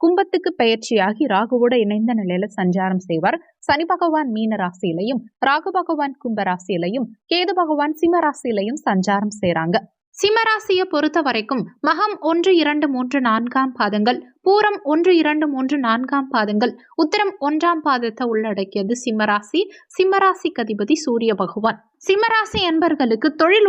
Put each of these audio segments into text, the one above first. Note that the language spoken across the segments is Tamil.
கும்பத்துக்கு பயிற்சியாகி ராகுவோட இணைந்த நிலையில சஞ்சாரம் செய்வார். சனி பகவான் மீன ராசியிலையும் ராகு பகவான் கும்ப ராசியிலையும் கேது பகவான் சிம்ம ராசியிலையும் சஞ்சாரம் செய்றாங்க. சிம்மராசியை பொறுத்த வரைக்கும் மகம் ஒன்று இரண்டு மூன்று நான்காம் பாதங்கள் பூரம் ஒன்று இரண்டு மூன்று நான்காம் பாதங்கள் உத்தரம் ஒன்றாம் பாதத்தை உள்ளடக்கியது சிம்மராசி சிம்மராசிக்கு அதிபதி சூரிய பகவான். சிம்மராசி என்பர்களுக்கு தொழில்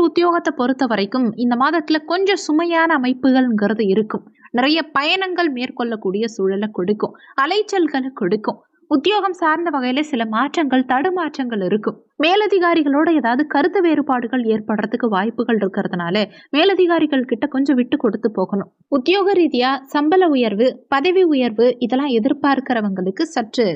உத்தியோகத்தை பொறுத்த வரைக்கும் இந்த மாதத்துல கொஞ்சம் சுமையான அமைப்புகள்ங்கிறது இருக்கும். நிறைய பயணங்கள் மேற்கொள்ளக்கூடிய சூழலை கொடுக்கும். அலைச்சல்களை கொடுக்கும். உத்தியோகம் சார்ந்த வகையில சில மாற்றங்கள் தடுமாற்றங்கள் இருக்கும். மேலதிகாரிகளோட ஏதாவது கருத்து வேறுபாடுகள் ஏற்படுறதுக்கு வாய்ப்புகள் இருக்கிறதுனால மேலதிகாரிகள் கிட்ட கொஞ்சம் விட்டு கொடுத்து போகணும். உத்தியோக ரீதியா சம்பள உயர்வு பதவி உயர்வு இதெல்லாம் எதிர்பார்க்கிறவங்களுக்கு சற்று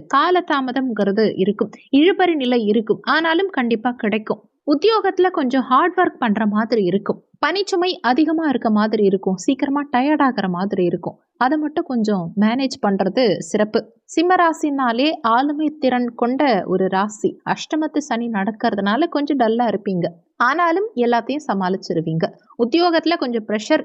காலதாமதம்ங்கிறது இருக்கும். இழுபறி நிலை இருக்கும். ஆனாலும் கண்டிப்பா கிடைக்கும். உத்தியோகத்துல கொஞ்சம் ஹார்ட் ஒர்க் பண்ற மாதிரி இருக்கும். பனிச்சுமை அதிகமா இருக்க மாதிரி இருக்கும். சீக்கிரமா டயர்ட் ஆகிற மாதிரி இருக்கும். அதை மட்டும் கொஞ்சம் மேனேஜ் பண்ணுறது சிறப்பு. சிம்ம ராசினாலே ஆளுமை திறன் கொண்ட ஒரு ராசி. அஷ்டமத்து சனி நடக்கிறதுனால கொஞ்சம் டல்லாக இருப்பீங்க. ஆனாலும் எல்லாத்தையும் சமாளிச்சிருவீங்க. உத்தியோகத்தில் கொஞ்சம் ப்ரெஷர்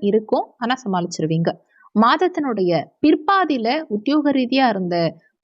இருக்கும் ஆனால் சமாளிச்சிருவீங்க. மாதத்தினுடைய பிற்பாதியில் உத்தியோக ரீதியாக இருந்த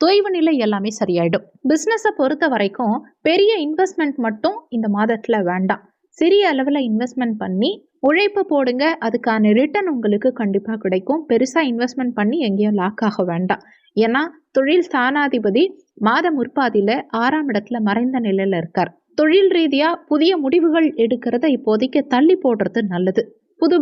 தொய்வு நிலை எல்லாமே சரியாயிடும். பிஸ்னஸை பொறுத்த வரைக்கும் பெரிய இன்வெஸ்ட்மெண்ட் மட்டும் இந்த மாதத்தில் வேண்டாம். சிறிய அளவில் இன்வெஸ்ட்மெண்ட் பண்ணி உழைப்பு போடுங்க. அதுக்கான ரிட்டர்ன் உங்களுக்கு கண்டிப்பாக கிடைக்கும். பெருசாக இன்வெஸ்ட்மெண்ட் பண்ணி எங்கேயும் லாக் ஆக வேண்டாம். ஏன்னா தொழில் ஸ்தானாதிபதி மாத முற்பாதியில் ஆறாம் இடத்துல மறைந்த நிலையில் இருக்கார். தொழில் ரீதியாக புதிய முடிவுகள் எடுக்கிறத இப்போதைக்கு தள்ளி போடுறது நல்லது. புது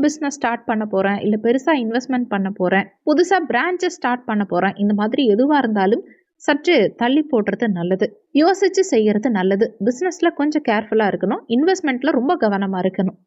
பிஸ்னஸ் ஸ்டார்ட் பண்ண போகிறேன் இல்லை பெருசாக இன்வெஸ்ட்மெண்ட் பண்ண போகிறேன் புதுசாக பிரான்ச்சஸ் ஸ்டார்ட் பண்ண போகிறேன் இந்த மாதிரி எதுவாக இருந்தாலும் சற்று தள்ளி போடுறது நல்லது. யோசிச்சு செய்கிறது நல்லது. பிஸ்னஸில் கொஞ்சம் கேர்ஃபுல்லாக இருக்கணும். இன்வெஸ்ட்மெண்ட்டில் ரொம்ப கவனமாக இருக்கணும்.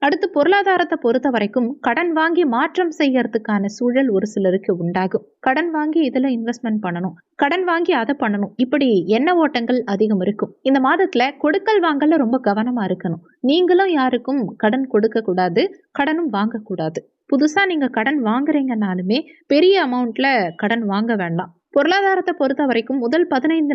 அடுத்து பொருளாதாரத்தை பொறுத்த வரைக்கும் கடன் வாங்கி மாற்றம் செய்யறதுக்கான சூழல் ஒரு சிலருக்கு உண்டாகும். கடன் வாங்கி இதில் இன்வெஸ்ட்மெண்ட் பண்ணணும். கடன் வாங்கி அதை பண்ணணும். இப்படி எண்ண ஓட்டங்கள் அதிகம் இருக்கும். இந்த மாதத்துல கொடுக்கல் வாங்கல ரொம்ப கவனமா இருக்கணும். நீங்களும் யாருக்கும் கடன் கொடுக்க கூடாது கடனும் வாங்கக்கூடாது. புதுசா நீங்க கடன் வாங்குறீங்கனாலுமே பெரிய அமௌண்ட்ல கடன் வாங்க வேண்டாம். பொருளாதாரத்தை பொறுத்த வரைக்கும் முதல் பதினைந்து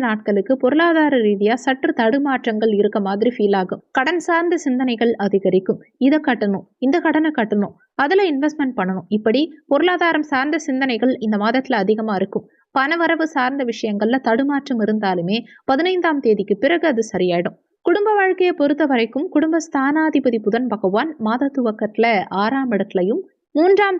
நாட்களுக்கு பொருளாதார ரீதியாக சற்று தடுமாற்றங்கள் இருக்க மாதிரி ஃபீல் ஆகும். கடன் சார்ந்த சிந்தனைகள் அதிகரிக்கும். இதை கட்டணும். இந்த கடனை கட்டணும். அதில் இன்வெஸ்ட்மெண்ட் பண்ணணும். இப்படி பொருளாதாரம் சார்ந்த சிந்தனைகள் இந்த மாதத்தில் அதிகமாக இருக்கும். பணவரவு சார்ந்த விஷயங்கள்ல தடுமாற்றம் இருந்தாலுமே பதினைந்தாம் தேதிக்கு பிறகு அது சரியாயிடும். குடும்ப வாழ்க்கையை பொறுத்த வரைக்கும் குடும்ப ஸ்தானாதிபதி புதன் பகவான் மாத துவக்கத்தில் ஆறாம் இடத்துலையும் மூன்றாம்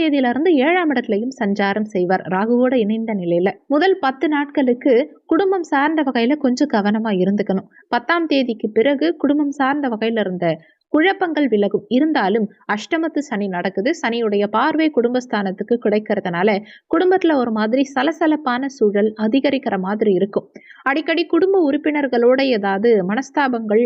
தேதியிலிருந்து ஏழாம் இடத்துலையும் சஞ்சாரம் செய்வார் ராகுவோட இணைந்த நிலையில. முதல் பத்து நாட்களுக்கு குடும்பம் சார்ந்த வகையில கொஞ்சம் கவனமா இருந்துக்கணும். பத்தாம் தேதிக்கு பிறகு குடும்பம் சார்ந்த வகையில இருந்த குழப்பங்கள் விலகும். இருந்தாலும் அஷ்டமத்து சனி நடக்குது. சனியுடைய பார்வை குடும்பஸ்தானத்துக்கு கிடைக்கிறதுனால குடும்பத்துல ஒரு மாதிரி சலசலப்பான சூழல் அதிகரிக்கிற மாதிரி இருக்கும். அடிக்கடி குடும்ப உறுப்பினர்களோட ஏதாவது மனஸ்தாபங்கள்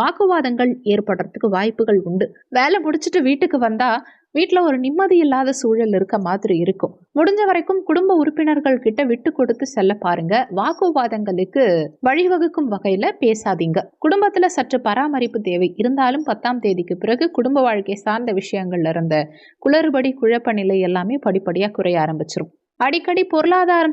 வாக்குவாதங்கள் ஏற்படுறதுக்கு வாய்ப்புகள் உண்டு. வேலை முடிச்சுட்டு வீட்டுக்கு வந்தா வீட்டில் ஒரு நிம்மதி இல்லாத சூழல் இருக்க மாதிரி இருக்கும். முடிஞ்ச வரைக்கும் குடும்ப உறுப்பினர்கள் கிட்ட விட்டு கொடுத்து செல்ல பாருங்க. வாக்குவாதங்களுக்கு வழிவகுக்கும் வகையில பேசாதீங்க. குடும்பத்துல சற்று பராமரிப்பு தேவை. இருந்தாலும் பத்தாம் தேதிக்கு பிறகு குடும்ப வாழ்க்கை சார்ந்த விஷயங்கள்ல இருந்த குளறுபடி குழப்ப நிலை எல்லாமே படிப்படியா குறைய ஆரம்பிச்சிரும். அடிக்கடி பொருளாதாரம்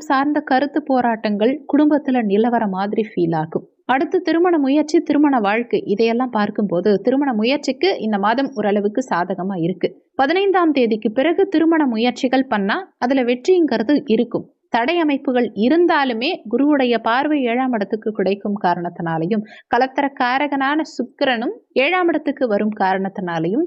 சார்ந்த கருத்து போராட்டங்கள் குடும்பத்துல நிலவர மாதிரி ஃபீல் ஆகும். அடுத்து திருமண முயற்சி திருமண வாழ்க்கை இதையெல்லாம் பார்க்கும்போது திருமண முயற்சிக்கு இந்த மாதம் ஓரளவுக்கு சாதகமா இருக்கு. பதினைந்தாம் தேதிக்கு பிறகு திருமண முயற்சிகள் பண்ணா அதுல வெற்றிங்கிறது இருக்கும். தடை அமைப்புகள் இருந்தாலுமே குருவுடைய பார்வை ஏழாம் இடத்துக்கு கிடைக்கும் காரணத்தினாலையும் கலத்தர காரகனான சுக்கிரனும் ஏழாம் இடத்துக்கு வரும் காரணத்தினாலையும்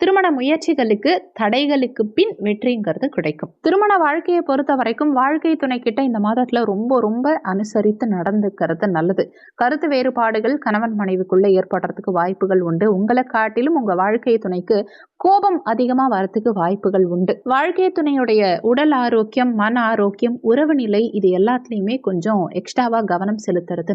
திருமண முயற்சிகளுக்கு தடைகளுக்கு பின் வெற்றிங்கிறது கிடைக்கும். திருமண வாழ்க்கையை பொறுத்த வரைக்கும் வாழ்க்கை துணை கிட்ட இந்த மாதத்துல ரொம்ப ரொம்ப அனுசரித்து நடந்துக்கிறது நல்லது. கருத்து வேறுபாடுகள் கணவன் மனைவிக்குள்ள ஏற்படுறதுக்கு வாய்ப்புகள் உண்டு. உங்களை காட்டிலும் உங்க வாழ்க்கை துணைக்கு கோபம் அதிகமா வரத்துக்கு வாய்ப்புகள் உண்டு. வாழ்க்கை துணையுடைய உடல் ஆரோக்கியம் மன ஆரோக்கியம் உறவு நிலை இது எல்லாத்துலயுமே கொஞ்சம் எக்ஸ்ட்ராவா கவனம் செலுத்துறது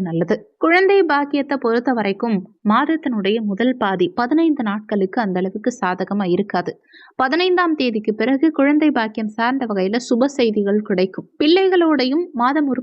நல்லது. குழந்தை பாக்கியத்தை பொறுத்த வரைக்கும் மாதத்தினுடைய முதல் பாதி பதினைந்து நாட்களுக்கு அந்த அளவுக்கு சாதகமாக இருக்காது. பதினைந்தாம் தேதிக்கு பிறகு குழந்தை பாக்கியம் சார்ந்த வகையில சுப செய்திகள் கிடைக்கும். பிள்ளைகளோடையும் மாதம் ஒரு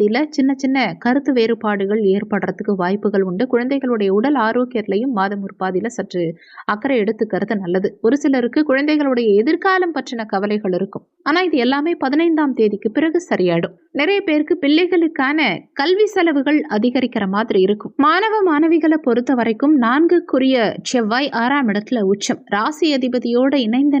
சின்ன சின்ன கருத்து வேறுபாடுகள் ஏற்படுறதுக்கு வாய்ப்புகள் உண்டு. குழந்தைகளுடைய உடல் ஆரோக்கியத்திலையும் மாதம் ஒரு சற்று அக்கறை எடுத்துக்கிறது நல்லது. ஒரு சிலருக்கு குழந்தைகளுடைய எதிர்காலம் பற்றின கவலைகள் இருக்கும். ஆனா இது எல்லாமே பதினைந்தாம் தேதிக்கு பிறகு சரியாயிடும். நிறைய பேருக்கு பிள்ளைகளுக்கான கல்வி செலவுகள் அதிகரிக்கிற மாதிரி இருக்கும். மாணவ மாணவிகளை பொறுத்த வரைக்கும் நான்குக்குரிய செவ்வாய் ஆறாம் இடத்துல உச்சம். ராசி அதிபதியோட இணைந்த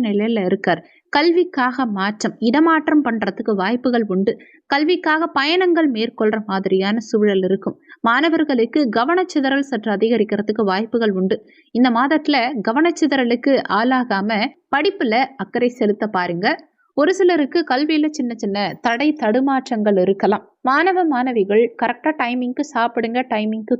நிலையில இருக்கார். கல்விக்காக மாற்றம் இடமாற்றம் பண்றதுக்கு வாய்ப்புகள் உண்டு. கல்விக்காக பயணங்கள் மேற்கொள்ற மாதிரியான சூழல் இருக்கும். மாணவர்களுக்கு கவனச்சிதறல் சற்று அதிகரிக்கிறதுக்கு வாய்ப்புகள் உண்டு. இந்த மாதத்துல கவனச்சிதறலுக்கு ஆளாகாம படிப்புல அக்கறை செலுத்த பாருங்க. ஒரு சிலருக்கு கல்வியில் சின்ன சின்ன தடை தடுமாற்றங்கள் இருக்கலாம். மாணவ மாணவிகள் கரெக்டாக டைமிங்க்கு சாப்பிடுங்க டைமிங்க்கு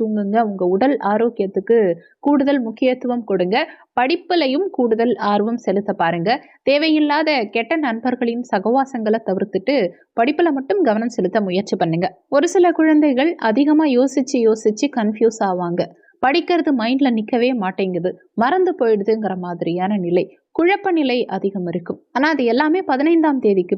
தூங்குங்க. உங்கள் உடல் ஆரோக்கியத்துக்கு கூடுதல் முக்கியத்துவம் கொடுங்க. படிப்புலையும் கூடுதல் ஆர்வம் செலுத்த பாருங்க. தேவையில்லாத கெட்ட நண்பர்களின் சகவாசங்களை தவிர்த்துட்டு படிப்பில் மட்டும் கவனம் செலுத்த முயற்சி பண்ணுங்க. ஒரு சில குழந்தைகள் அதிகமாக யோசிச்சு யோசிச்சு கன்ஃபியூஸ் ஆவாங்க. படிக்கிறது மைண்டில் நிற்கவே மாட்டேங்குது. மறந்து போயிடுதுங்கிற மாதிரியான நிலை. குழப்ப நிலை அதிகம் இருக்கும். ஆனால் அது எல்லாமே பதினைந்தாம் தேதிக்கு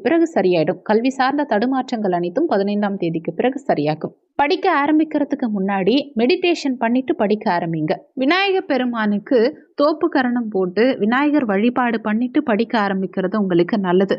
பிறகு சரியாயிடும். கல்வி சார்ந்த தடுமாற்றங்கள் அனைத்தும் பதினைந்தாம் தேதிக்கு பிறகு சரியாகும். படிக்க ஆரம்பிக்கிறதுக்கு முன்னாடி மெடிடேஷன் பண்ணிட்டு படிக்க ஆரம்பிங்க. விநாயகர் பெருமானுக்கு தோப்பு கரணம் போட்டு விநாயகர் வழிபாடு பண்ணிட்டு படிக்க ஆரம்பிக்கிறது உங்களுக்கு நல்லது.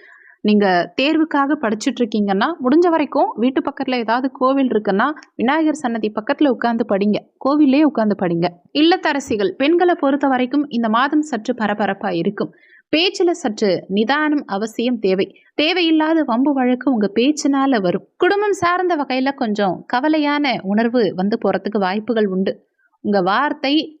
நீங்கள் தேர்வுக்காக படிச்சுட்டு இருக்கீங்கன்னா முடிஞ்ச வரைக்கும் வீட்டு பக்கத்தில் ஏதாவது கோவில் இருக்குன்னா விநாயகர் சன்னதி பக்கத்தில் உட்காந்து படிங்க. கோவிலே உட்காந்து படிங்க. இல்லத்தரசிகள் பெண்களை பொறுத்த வரைக்கும் இந்த மாதம் சற்று பரபரப்பாக இருக்கும். பேச்சில் சற்று நிதானம் அவசியம் தேவை. தேவையில்லாத வம்பு வழக்கு உங்கள் பேச்சினால வரும். குடும்பம் சார்ந்த வகையில் கொஞ்சம் கவலையான உணர்வு வந்து போகிறதுக்கு வாய்ப்புகள் உண்டு. உங்கள் வார்த்தை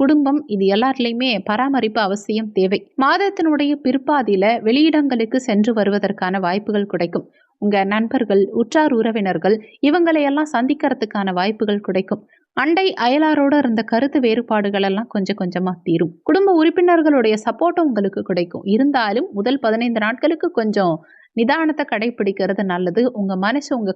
குடும்பம் இது எல்லாத்துலேயுமே பராமரிப்பு அவசியம் தேவை. மாதத்தினுடைய பிற்பாதியில வெளியிடங்களுக்கு சென்று வருவதற்கான வாய்ப்புகள் கிடைக்கும். உங்க நண்பர்கள் உற்றார் உறவினர்கள் இவங்களையெல்லாம் சந்திக்கிறதுக்கான வாய்ப்புகள் கிடைக்கும். அண்டை அயலாரோட இருந்த கருத்து வேறுபாடுகள் எல்லாம் கொஞ்சம் கொஞ்சமா தீரும். குடும்ப உறுப்பினர்களுடைய சப்போர்ட்டும் உங்களுக்கு கிடைக்கும். இருந்தாலும் முதல் பதினைந்து நாட்களுக்கு கொஞ்சம் நிதானத்தை கடைபிடிக்கிறது நல்லது. உங்க மனசு உங்க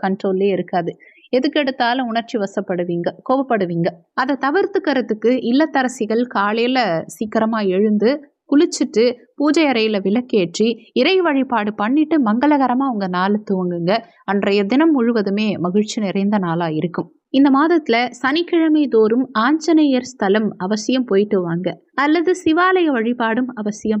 கண்ட்ரோல்லே இருக்காது. எதுக்கு எடுத்தாலும் உணர்ச்சி வசப்படுவீங்க கோவப்படுவீங்க. அதை தவிர்த்துக்கிறதுக்கு இல்லத்தரசிகள் காலையில சீக்கிரமா எழுந்து குளிச்சுட்டு பூஜை அறையில விளக்கேற்றி இறை வழிபாடு பண்ணிட்டு மங்களகரமா உங்க நாள் துவங்குங்க. அன்றைய தினம் முழுவதுமே மகிழ்ச்சி நிறைந்த நாளா இருக்கும். இந்த மாதத்துல சனிக்கிழமை தோறும் ஆஞ்சநேயர் ஸ்தலம் அவசியம் போயிட்டு வாங்க. அல்லது சிவாலய வழிபாடும் அவசியம்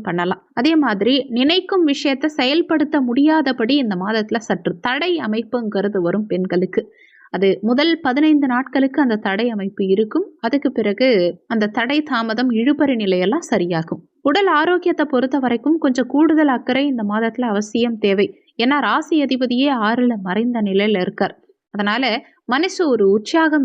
பண்ணலாம். அதே மாதிரி நினைக்கும் விஷயத்த செயல்படுத்த முடியாதபடி இந்த மாதத்துல சற்று தடை அமைப்புங்கிறது வரும் பெண்களுக்கு. அது முதல் பதினைந்து நாட்களுக்கு அந்த தடை அமைப்பு இருக்கும். அதுக்கு பிறகு அந்த தடை தாமதம் இழுபறி நிலையெல்லாம் சரியாகும். உடல் ஆரோக்கியத்தை பொறுத்த வரைக்கும் கொஞ்சம் கூடுதல் அக்கறை இந்த மாதத்துல அவசியம் தேவை. ஏன்னா ராசி அதிபதியே ஆறுல மறைந்த நிலையில இருக்கார். அதனால மனசு ஒரு உற்சாகம்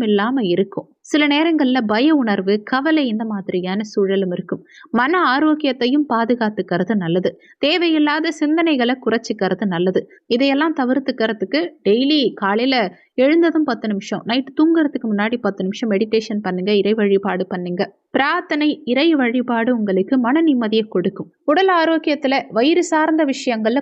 இல்லாமல் இருக்கும். சில நேரங்களில் பய உணர்வு கவலை இந்த மாதிரியான சூழலும் இருக்கும். மன ஆரோக்கியத்தையும் பாதுகாத்துக்கிறது நல்லது. தேவையில்லாத சிந்தனைகளை குறைச்சிக்கிறது நல்லது. இதையெல்லாம் தவிர்த்துக்கிறதுக்கு டெய்லி காலையில் எழுந்ததும் பத்து நிமிஷம் நைட் தூங்குறதுக்கு முன்னாடி பத்து நிமிஷம் மெடிடேஷன் பண்ணுங்க இறை வழிபாடு பண்ணுங்க. பிரார்த்தனை இறை வழிபாடு உங்களுக்கு மன நிம்மதியை கொடுக்கும். உடல் ஆரோக்கியத்துல வயிறு சார்ந்த விஷயங்கள்ல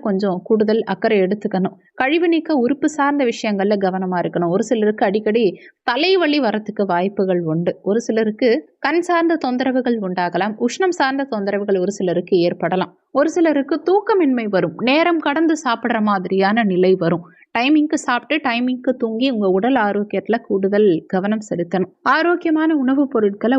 கொஞ்சம் கூடுதல் அக்கறை எடுத்துக்கணும். கழிவு நீக்க உறுப்பு சார்ந்த விஷயங்கள்ல கவனமா இருக்கணும். ஒரு சிலருக்கு அடிக்கடி தலைவலி வரத்துக்கு வாய்ப்பு வாய்ப்புகள் உண்டு. ஒரு சிலருக்கு கண் சார்ந்த தொந்தரவுகள் உண்டாகலாம். உஷ்ணம் சார்ந்த தொந்தரவுகள் ஒரு சிலருக்கு ஏற்படலாம். ஒரு சிலருக்கு தூக்கமின்மை வரும். நேரம் கடந்து சாப்பிட்ற மாதிரியான நிலை வரும். டைமிங்க்கு சாப்பிட்டு டைமிங்க்கு தூங்கி உங்கள் உடல் ஆரோக்கியத்தில் கூடுதல் கவனம் செலுத்தணும். ஆரோக்கியமான உணவுப் பொருட்களை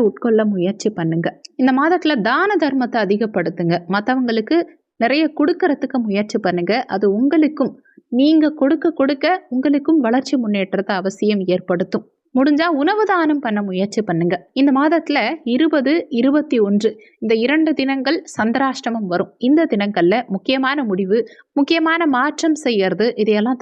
உட்கொள்ள முயற்சி பண்ணுங்க. இந்த மாதத்தில் தான தர்மத்தை அதிகப்படுத்துங்க. மற்றவங்களுக்கு நிறைய கொடுக்கறதுக்கு முயற்சி பண்ணுங்க. அது உங்களுக்கும் நீங்க கொடுக்க கொடுக்க உங்களுக்கும் வளர்ச்சி முன்னேற்றத்தை அவசியம் ஏற்படுத்தும். முடிஞ்சா உணவு தானம் பண்ண முயற்சி பண்ணுங்க. இந்த மாதத்துல இருபது இருபத்தி ஒன்று இந்த இரண்டு தினங்கள் சந்திராஷ்டமம் வரும். இந்த தினங்கள்ல முக்கியமான முடிவு முக்கியமான மாற்றம் செய்யறது இதையெல்லாம்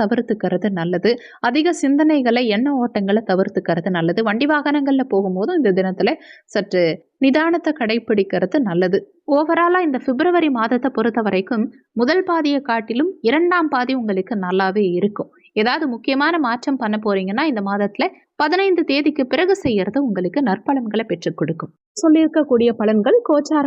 தவிர்த்துக்கிறது நல்லது. அதிக சிந்தனைகளை எண்ண ஓட்டங்களை தவிர்த்துக்கிறது நல்லது. வண்டி வாகனங்கள்ல போகும்போதும் இந்த தினத்துல சற்று நிதானத்தை கடைபிடிக்கிறது நல்லது. ஓவராலா இந்த பிப்ரவரி மாதத்தை பொறுத்த வரைக்கும் முதல் பாதியை காட்டிலும் இரண்டாம் பாதி உங்களுக்கு நல்லாவே இருக்கும். ஏதாவது முக்கியமான மாற்றம் பண்ண போறீங்கன்னா இந்த மாதத்துல பதினைந்து தேதிக்கு பிறகு செய்யறது உங்களுக்கு நற்பலன்களை பெற்றுக் கொடுக்கும். சொல்லியிருக்கக்கூடிய பலன்கள் கோச்சார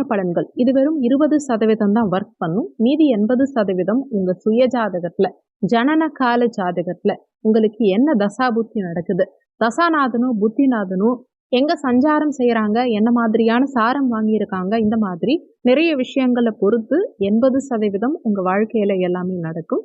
பலன்கள். இது வெறும் இருபது சதவீதம் தான் ஒர்க் பண்ணும். மீதி எண்பது சதவீதம் உங்க சுய ஜாதகத்துல ஜனன கால ஜாதகத்துல உங்களுக்கு என்ன தசா புத்தி நடக்குது? தசாநாதனும் புத்திநாதனும் எங்க சஞ்சாரம் செய்யறாங்க? என்ன மாதிரியான சாரம் வாங்கியிருக்காங்க? இந்த மாதிரி நிறைய விஷயங்களை பொறுத்து எண்பது சதவீதம் உங்க வாழ்க்கையில எல்லாமே நடக்கும்.